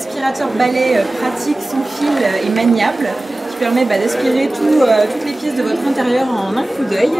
aspirateur balai euh, pratique, sans fil euh, et maniable qui permet bah, d'aspirer tout, euh, toutes les pièces de votre intérieur en un coup d'œil.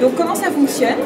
Donc comment ça fonctionne?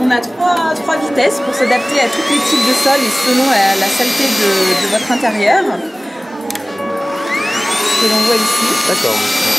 On a trois, vitesses pour s'adapter à tous les types de sols et selon la, la saleté de, de votre intérieur. Que l'on voit ici. D'accord.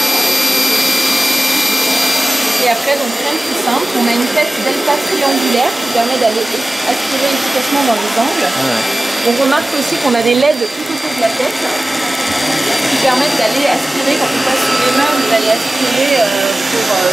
Et après, donc rien de plus simple, on a une tête delta triangulaire qui permet d'aller aspirer efficacement dans les angles. Ouais. On remarque aussi qu'on a des LED tout autour de la tête qui permettent d'aller aspirer quand on passe sous les meubles, d'aller aspirer euh, pour, euh,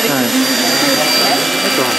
avec Ouais. une visibilité optimale. D'accord.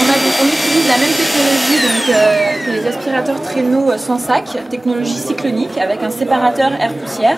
On, a des- on utilise la même technologie donc, euh, que les aspirateurs traîneaux sans sac, technologie cyclonique avec un séparateur air-poussière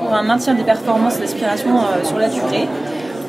pour un maintien des performances d'aspiration euh, sur la durée.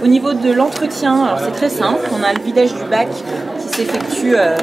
Au niveau de l'entretien, alors c'est très simple, on a le vidage du bac qui s'effectue euh,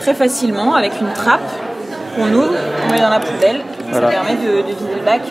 très facilement avec une trappe qu'on ouvre, on met dans la poubelle. Voilà. Ça permet de, de vider le bac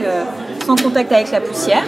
sans contact avec la poussière.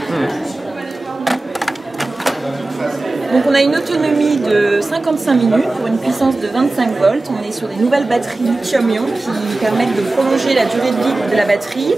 Donc on a une autonomie de 55 minutes pour une puissance de 25 volts. On est sur des nouvelles batteries lithium-ion qui permettent de prolonger la durée de vie de la batterie,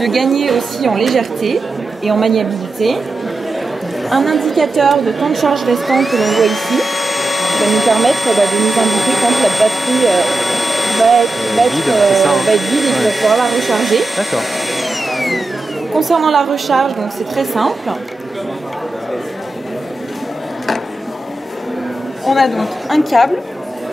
de gagner aussi en légèreté et en maniabilité. Un indicateur de temps de charge restant que l'on voit ici, va nous permettre bah, de nous indiquer quand la batterie euh, va, être, va être, Vide, c'est ça, hein. va être vide et qu'il va pouvoir la recharger. D'accord. Concernant la recharge, donc c'est très simple. On a donc un câble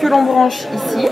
que l'on branche ici.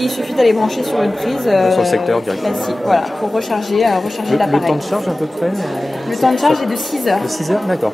Et il suffit d'aller brancher sur une prise euh, Sur le secteur directement. classique, voilà, pour recharger, euh, recharger Le, le l'appareil. temps de charge à peu près euh, Le temps de charge est de 6 heures. De 6 heures D'accord.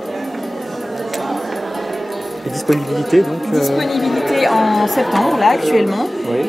Et disponibilité donc euh, Disponibilité en septembre, là, actuellement. Oui.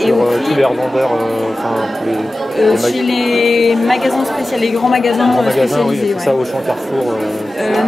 Et Sur au euh, tous les revendeurs, euh, enfin tous les, les mag- chez les magasins spéciaux, les grands magasins, grands euh, magasins, oui, spécialisés. c'est ça, ouais. Auchan, Carrefour.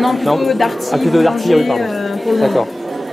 non, plutôt Non. Darty. Ah, plutôt Darty, oui, pardon. D'accord.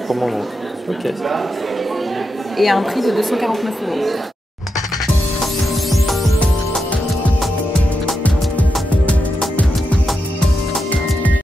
Pour le moment. Ok. Et à un prix de 249 euros.